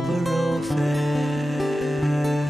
Marlborough Fair.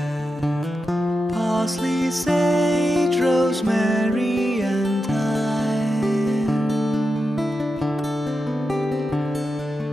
Parsley, sage, rosemary, and thyme.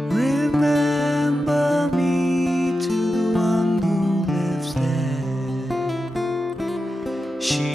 Remember me to the one who lives there. She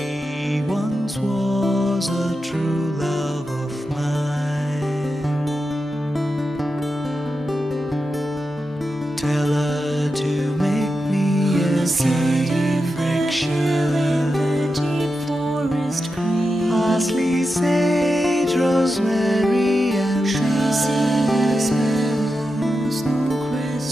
sage, rosemary, and Tracy,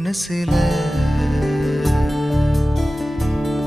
மனசுல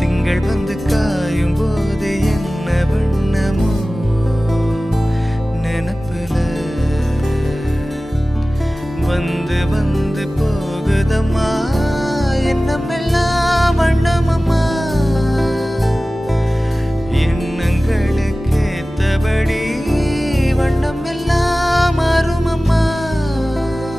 திங்கள் வந்து காய்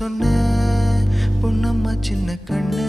சொன்ன பொன்னம்மா சின்ன கண்ணு.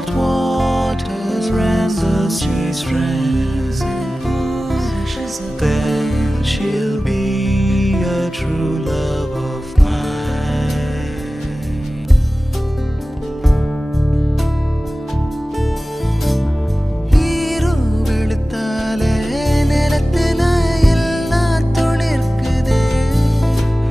salt waters ran the seas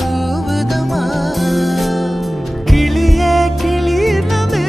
கூவுதமா? கிளியே கிளினமே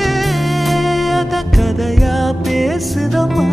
அத கதையா பேசுதமா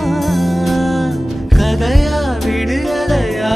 கதையா விடுதலையா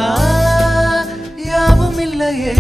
யாவும் இல்லையே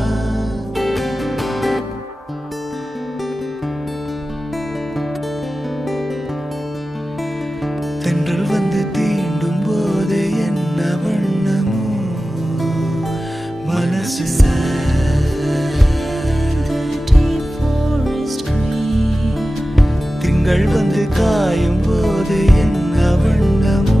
திங்கள் வந்து காயும் போது என் அவண்ணமோ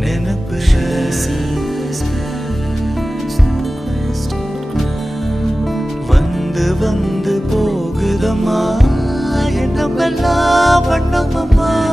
நினப்பு. வந்து வந்து போகுதம்மா? என்னமெல்லாம் வண்ணமம்மா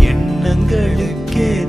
எண்ணங்களில்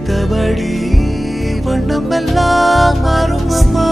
நினைத்தபடி வண்ணமெல்லாம் மாறும் அம்மா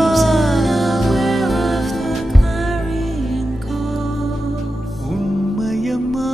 உண்மையம்மா.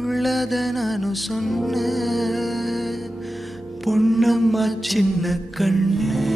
உள்ளத நானும் சொன்ன பொன்னம்மா சின்ன கண்ணு.